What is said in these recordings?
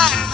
time.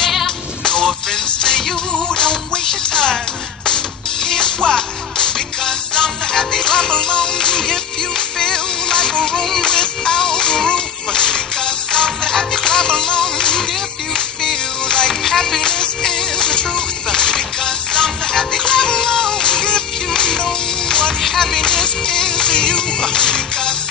Yeah. No offense to you, don't waste your time.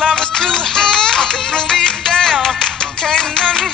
love is too high. It bring me down. Can't nothing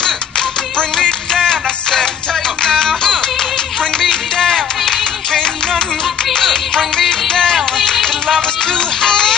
bring me down. I said, take now. Bring me down. Can't nothing bring me down. Your love is too high.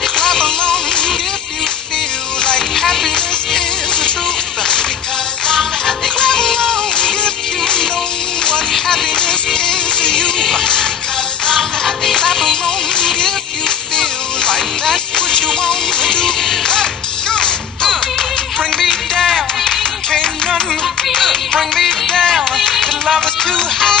It was too hot.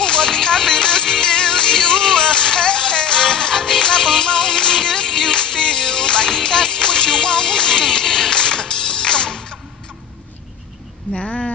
what happiness is you. Hey, hey. Clap along if you feel like that's what you want to do. Come on, come on, come on.